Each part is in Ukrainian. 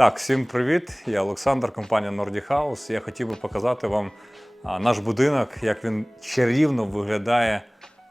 Так, всім привіт! Я Олександр, компанія Nordic House. Я хотів би показати вам наш будинок, як він чарівно виглядає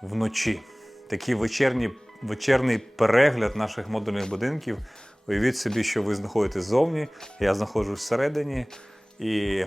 вночі. Такий вечірній, вечірній перегляд наших модульних будинків. Уявіть собі, що ви знаходитесь ззовні, я знаходжусь всередині. І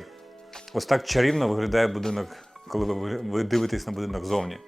ось так чарівно виглядає будинок, коли ви, ви дивитесь на будинок ззовні.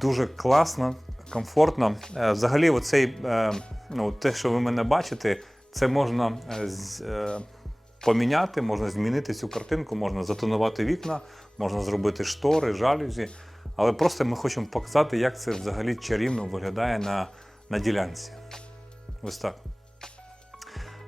Дуже класно, комфортно. Е, Взагалі, оцей, е, ну, те, що ви мене бачите, це можна е, е, поміняти, можна змінити цю картинку, можна затонувати вікна, можна зробити штори, жалюзі. Але просто ми хочемо показати, як це взагалі чарівно виглядає на, на ділянці. Ось так.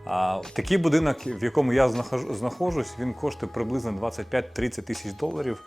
А, такий будинок, в якому я знаходжусь, він коштує приблизно 25-30 тисяч доларів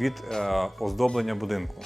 від е, оздоблення будинку.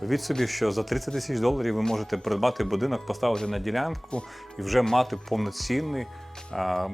Уявіть собі, що за 30 тисяч доларів ви можете придбати будинок, поставити на ділянку і вже мати повноцінний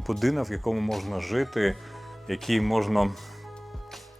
будинок, в якому можна жити, який можна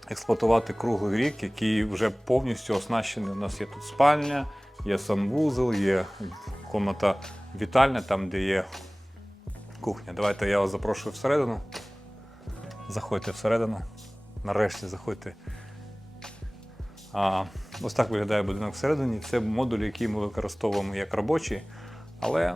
експлуатувати круглий рік, який вже повністю оснащений. У нас є тут спальня, є санвузол, є комната вітальня, там, де є кухня. Давайте я вас запрошую всередину. Заходьте всередину. Нарешті заходьте. А, ось так виглядає будинок всередині. Це модуль, який ми використовуємо як робочий, але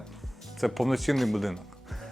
це повноцінний будинок.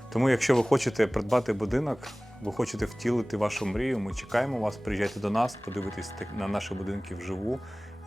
Тому, якщо ви хочете придбати будинок, ви хочете втілити вашу мрію, ми чекаємо вас, приїжджайте до нас, подивитись на наші будинки вживу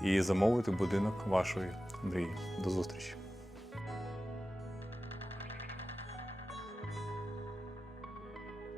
і замовити будинок вашої мрії. До зустрічі!